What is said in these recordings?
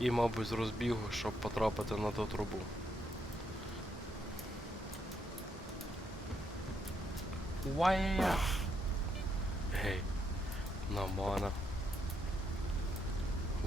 І, мабуть, з розбігу, щоб потрапити на ту трубу. Уая! Гей, нормально.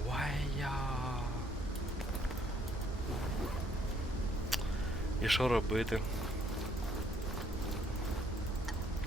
Уая! І що робити?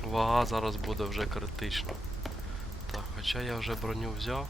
Вага зараз буде вже критична. Так, хоча я вже броню взяв.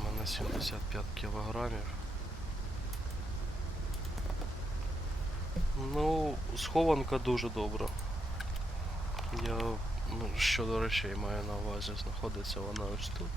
У мене 75 кілограмів. Ну, схованка дуже добра. Я, ну, щодо речей маю на увазі, знаходиться вона ось тут.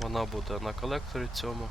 Вона буде на колекторі цьому.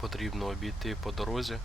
Потрібно обійти по дорозі,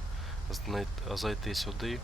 зайти сюди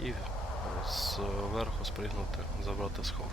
і зверху спригнути, забрати схов.